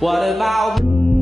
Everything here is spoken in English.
What about